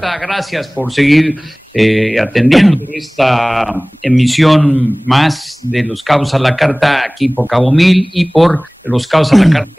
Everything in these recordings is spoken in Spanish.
Gracias por seguir eh, atendiendo esta emisión más de Los Cabos a la Carta aquí por Cabo Mil y por Los Cabos a la Carta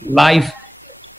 Live.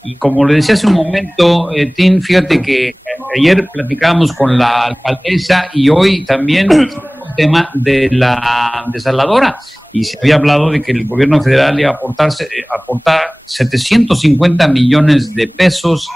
Y como le decía hace un momento, eh, Tim, fíjate que ayer platicábamos con la alcaldesa y hoy también el tema de la desaladora y se había hablado de que el gobierno federal iba a aportar, eh, aportar 750 millones de pesos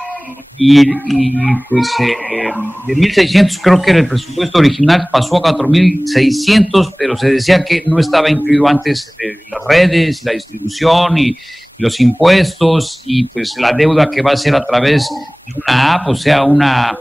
y, pues eh, de 1.600 creo que era el presupuesto original, pasó a 4.600, pero se decía que no estaba incluido antes las redes, la distribución y los impuestos y pues la deuda que va a ser a través de una app, o sea, una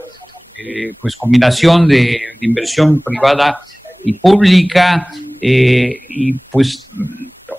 eh, pues combinación de, inversión privada y pública eh, y pues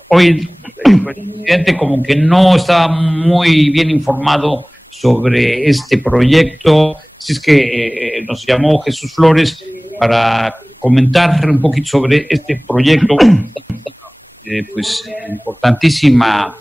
hoy el presidente como que no está muy bien informado sobre este proyecto, así es que eh, nos llamó Jesús Flores para comentar un poquito sobre este proyecto, pues importantísima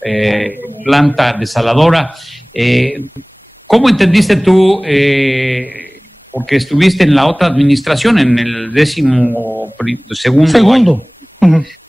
eh, planta desaladora. Eh, ¿Cómo entendiste tú, eh, porque estuviste en la otra administración, en el décimo segundo, segundo.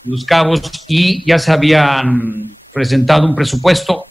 Los Cabos, y ya se habían presentado un presupuesto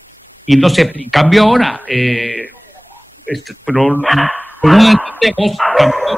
y no se cambió ahora? Este, pero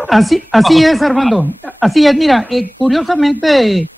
Así, así es, Armando. Así es, mira, curiosamente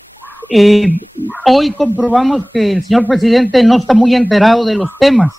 eh, hoy comprobamos que el señor presidente no está muy enterado de los temas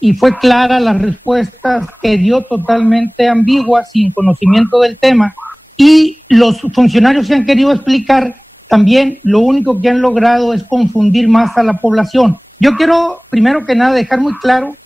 y fue clara las respuestas que dio totalmente ambiguas, sin conocimiento del tema. Y los funcionarios que han querido explicar también lo único que han logrado es confundir más a la población. Yo quiero, primero que nada, dejar muy claro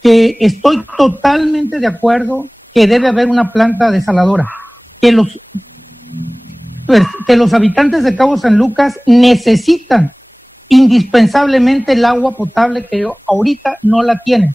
que estoy totalmente de acuerdo que debe haber una planta desaladora, que los pues, que los habitantes de Cabo San Lucas necesitan indispensablemente el agua potable que ahorita no la tienen.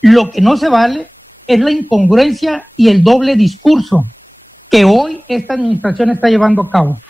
Lo que no se vale es la incongruencia y el doble discurso que hoy esta administración está llevando a cabo.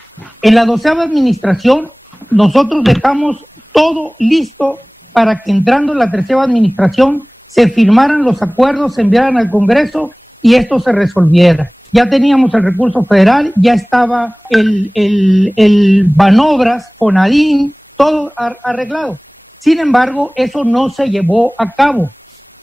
En la doceava administración, nosotros dejamos todo listo para que entrando en la tercera administración se firmaran los acuerdos, se enviaran al Congreso y esto se resolviera ya teníamos el recurso federal, ya estaba el, el, el Banobras, Conadín, todo arreglado. Sin embargo, eso no se llevó a cabo.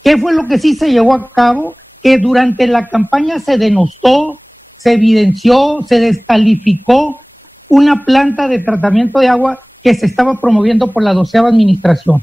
¿Qué fue lo que sí se llevó a cabo? Que durante la campaña se denostó, se evidenció, se descalificó una planta de tratamiento de agua que se estaba promoviendo por la doceava administración.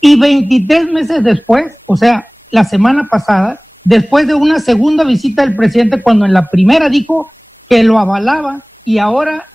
Y 23 meses después, o sea, la semana pasada, después de una segunda visita del presidente cuando en la primera dijo que lo avalaba y ahora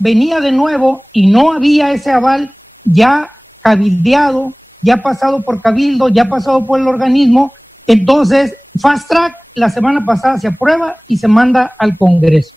venía de nuevo y no había ese aval ya cabildeado, ya pasado por cabildo, ya pasado por el organismo. Entonces, fast track, la semana pasada se aprueba y se manda al Congreso.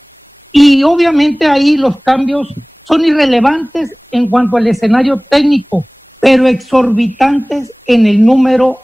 Y obviamente ahí los cambios son irrelevantes en cuanto al escenario técnico, pero exorbitantes en el número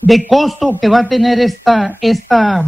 de costo que va a tener esta, esta,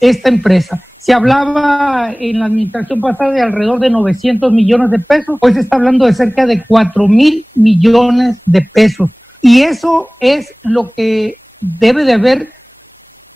esta empresa. Se hablaba en la administración pasada de alrededor de 900 millones de pesos, hoy se está hablando de cerca de 4 mil millones de pesos. Y eso es lo que debe de haber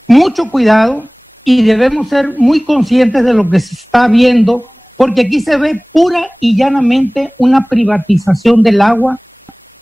mucho cuidado y debemos ser muy conscientes de lo que se está viendo, porque aquí se ve pura y llanamente una privatización del agua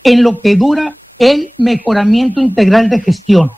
en lo que dura el mejoramiento integral de gestión.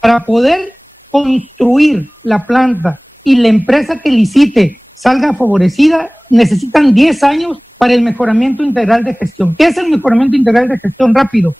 Para poder construir la planta y la empresa que licite salga favorecida, necesitan 10 años para el mejoramiento integral de gestión. ¿Qué es el mejoramiento integral de gestión rápido?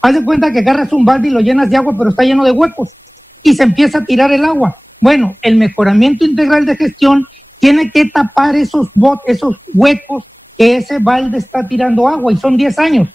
Haz de cuenta que agarras un balde y lo llenas de agua, pero está lleno de huecos y se empieza a tirar el agua. Bueno, el mejoramiento integral de gestión tiene que tapar esos, bot, esos huecos que ese balde está tirando agua y son 10 años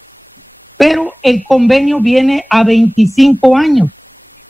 pero el convenio viene a 25 años,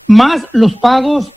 más los pagos,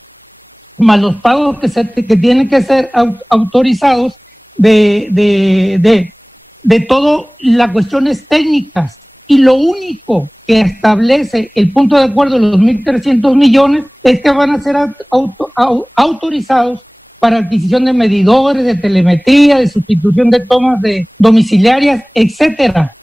más los pagos que, se, que tienen que ser autorizados de, de, de, de todas las cuestiones técnicas. Y lo único que establece el punto de acuerdo de los 1.300 millones es que van a ser autorizados para adquisición de medidores, de telemetría, de sustitución de tomas de domiciliarias, etcétera.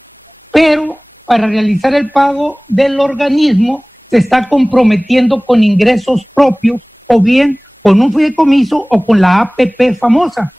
Pero para realizar el pago del organismo se está comprometiendo con ingresos propios o bien con un fideicomiso o con la APP famosa.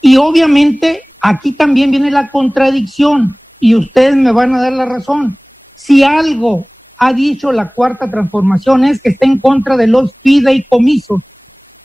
Y obviamente aquí también viene la contradicción y ustedes me van a dar la razón. Si algo ha dicho la cuarta transformación es que está en contra de los fideicomisos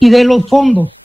y de los fondos.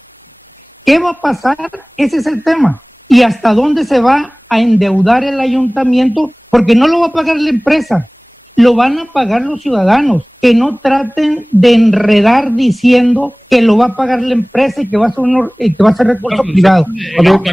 ¿Qué va a pasar? Ese es el tema. ¿Y hasta dónde se va a endeudar el ayuntamiento? Porque no lo va a pagar la empresa, lo van a pagar los ciudadanos. Que no traten de enredar diciendo que lo va a pagar la empresa y que va a ser, un, eh, que va a ser recurso privado.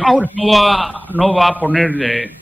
ahora, no, va, no va a poner eh,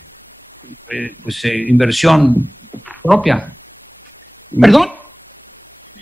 eh, pues, inversión propia. ¿Perdón?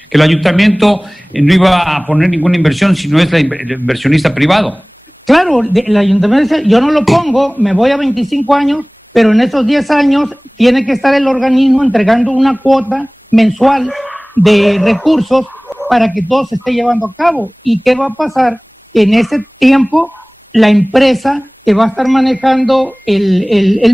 Que el ayuntamiento no iba a poner ninguna inversión si no es el inversionista privado. Claro, el ayuntamiento dice, yo no lo pongo, me voy a 25 años, pero en esos 10 años tiene que estar el organismo entregando una cuota mensual de recursos para que todo se esté llevando a cabo. ¿Y qué va a pasar? En ese tiempo, la empresa que va a estar manejando el, el, el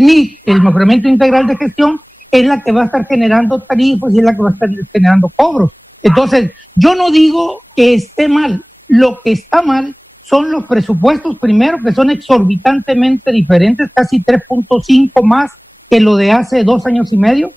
MIG, el Mejoramiento Integral de Gestión, es la que va a estar generando tarifas y es la que va a estar generando cobros. Entonces, yo no digo que esté mal, lo que está mal son los presupuestos primero, que son exorbitantemente diferentes, casi 3.5 más que lo de hace dos años y medio.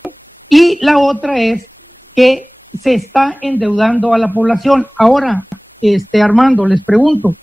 Y la otra es que se está endeudando a la población. Ahora, este Armando, les pregunto,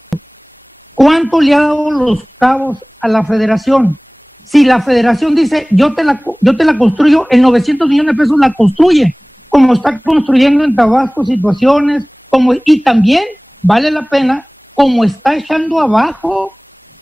¿cuánto le ha dado los cabos a la federación? Si la federación dice, yo te la, yo te la construyo, en 900 millones de pesos la construye, como está construyendo en Tabasco situaciones, como, y también vale la pena como está echando abajo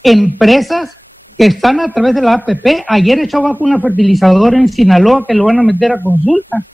empresas que están a través de la APP. Ayer echó abajo una fertilizadora en Sinaloa que lo van a meter a consulta.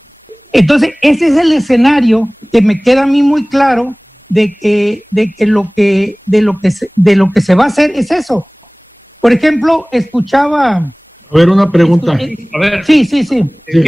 Entonces, ese es el escenario que me queda a mí muy claro de que, de que lo que, de lo que se, de lo que se va a hacer es eso. Por ejemplo, escuchaba. A ver, una pregunta. a ver. Sí, sí, sí.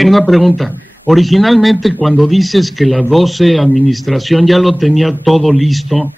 Una pregunta. Originalmente, cuando dices que la 12 administración ya lo tenía todo listo,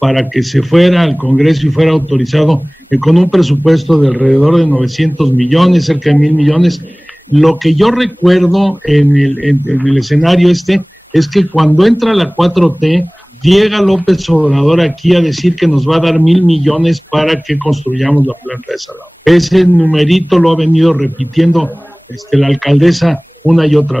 para que se fuera al Congreso y fuera autorizado eh, con un presupuesto de alrededor de 900 millones, cerca de mil millones. Lo que yo recuerdo en el, en, el escenario este es que cuando entra la 4T, llega López Obrador aquí a decir que nos va a dar mil millones para que construyamos la planta de salado. Ese numerito lo ha venido repitiendo este, la alcaldesa una y otra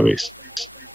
vez.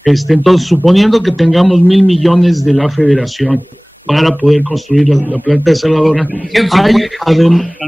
Este, entonces, suponiendo que tengamos mil millones de la federación, para poder construir la, planta desaladora. Hay,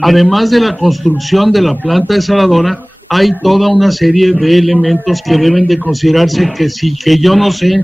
además de la construcción de la planta desaladora, hay toda una serie de elementos que deben de considerarse que sí, que yo no sé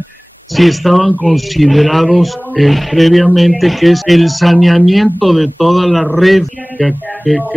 si estaban considerados eh, previamente, que es el saneamiento de toda la red que,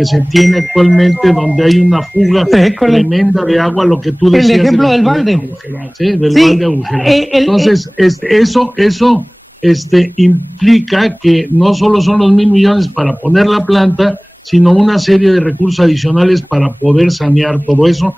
se tiene actualmente, donde hay una fuga tremenda de agua, lo que tú decías. El ejemplo del balde. Sí, del balde agujerado. Eh, Entonces, este, eso, eso este, implica que no solo son los mil millones para poner la planta, sino una serie de recursos adicionales para poder sanear todo eso.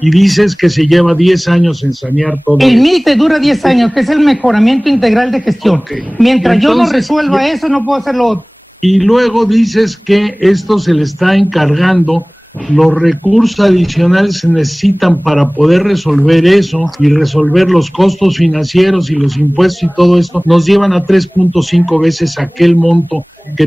Y dices que se lleva 10 años en sanear todo El MITE dura 10 años, que es el mejoramiento integral de gestión. Mientras yo no resuelva eso, no puedo hacerlo otro. Y luego dices que esto se le está encargando los recursos adicionales se necesitan para poder resolver eso y resolver los costos financieros y los impuestos y todo esto, nos llevan a 3.5 veces aquel monto que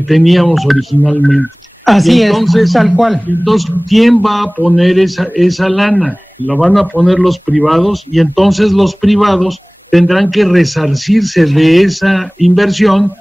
teníamos originalmente. Así es, tal cual. Entonces, ¿quién va a poner esa, esa lana? La van a poner los privados y entonces los privados tendrán que resarcirse de esa inversión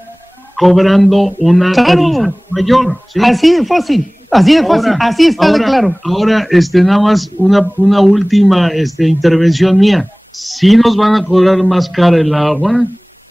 cobrando una tarifa mayor. Así de fácil. Así de fácil, así está de claro. Ahora, este, nada más una, una última este, intervención mía. Sí nos van a cobrar más cara el agua,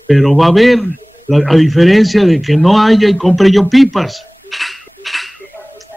pero va a haber, a diferencia de que no haya y compre yo pipas.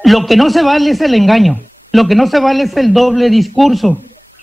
Lo que no se vale es el engaño, lo que no se vale es el doble discurso,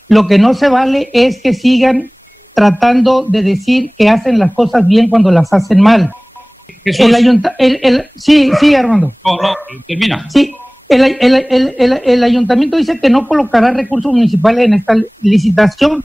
lo que no se vale es que sigan tratando de decir que hacen las cosas bien cuando las hacen mal. El, el, sí, sí, Armando. No, no, termina. Sí, el, ayuntamiento dice que no colocará recursos municipales en esta licitación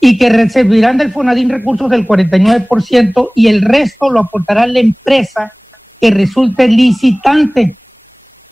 y que recibirán del Fonadín recursos del 49% y el resto lo aportará la empresa que resulte licitante.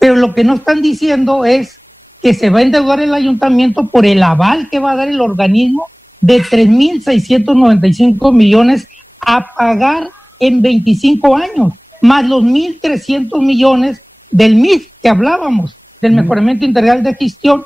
Pero lo que no están diciendo es que se va a endeudar el ayuntamiento por el aval que va a dar el organismo de 3.695 millones a pagar en 25 años, más los 1.300 millones del MIF que hablábamos, del mejoramiento integral de gestión,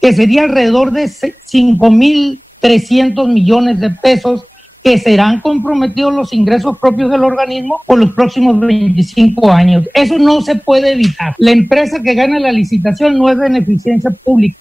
que sería alrededor de 5.300 millones de pesos que serán comprometidos los ingresos propios del organismo por los próximos 25 años. Eso no se puede evitar. La empresa que gana la licitación no es beneficencia pública.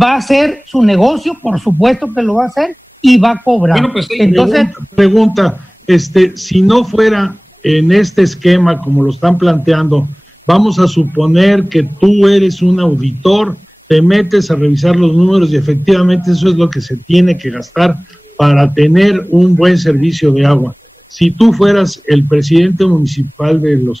Va a hacer su negocio, por supuesto que lo va a hacer, y va a cobrar. Bueno, pues Entonces, pregunta, este, si no fuera en este esquema como lo están planteando, vamos a suponer que tú eres un auditor, te metes a revisar los números y efectivamente eso es lo que se tiene que gastar para tener un buen servicio de agua. Si tú fueras el presidente municipal de Los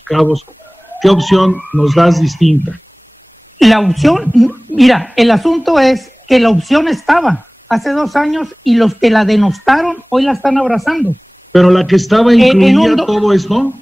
Cabos, ¿qué opción nos das distinta? La opción, mira, el asunto es que la opción estaba hace dos años y los que la denostaron hoy la están abrazando. Pero la que estaba incluida todo esto.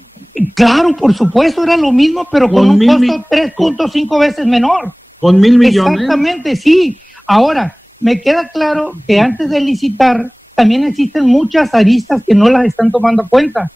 Claro, por supuesto, era lo mismo, pero con, un costo 3.5 veces menor. Con mil millones. Exactamente, sí. Ahora, me queda claro que antes de licitar, también existen muchas aristas que no las están tomando cuenta,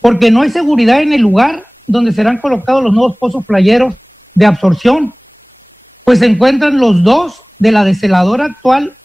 porque no hay seguridad en el lugar donde serán colocados los nuevos pozos playeros de absorción. Pues se encuentran los dos de la deseladora actual.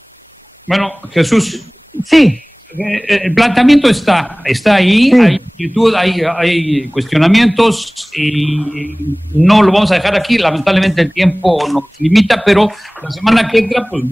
Bueno, Jesús. Sí. Eh, el planteamiento está, está ahí, hay inquietud, hay, hay cuestionamientos y no lo vamos a dejar aquí, lamentablemente el tiempo nos limita, pero la semana que entra, pues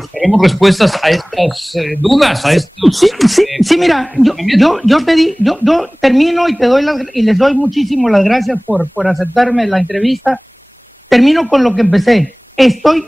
buscaremos respuestas a estas eh, dudas, a estos... Sí, sí, sí mira, yo, yo, yo, te di, yo, yo termino y te doy las, y les doy muchísimo las gracias por, por aceptarme la entrevista. Termino con lo que empecé. Estoy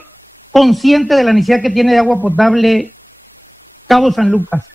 consciente de la necesidad que tiene de agua potable Cabo San Lucas.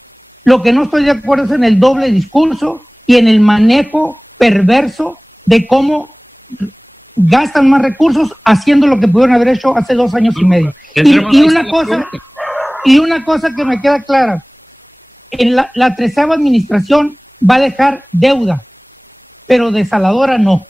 Lo que no estoy de acuerdo es en el doble discurso y en el manejo perverso de cómo gastan más recursos haciendo lo que pudieron haber hecho hace dos años y medio. Y, una cosa, y una cosa que me queda clara, en la, la administración va a dejar deuda, pero desaladora no.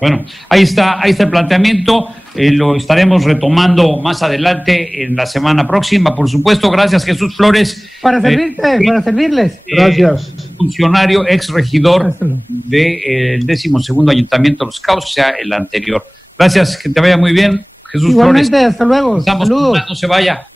Bueno, ahí está, ahí está el planteamiento. Eh, lo estaremos retomando más adelante en la semana próxima, por supuesto. Gracias, Jesús Flores. Para eh, servirte, para servirles. Eh, Gracias. funcionario, ex regidor del décimo segundo Ayuntamiento de Los Cabos, o sea, el anterior. Gracias, que te vaya muy bien, Jesús Igualmente, hasta luego. Saludos. No se vaya.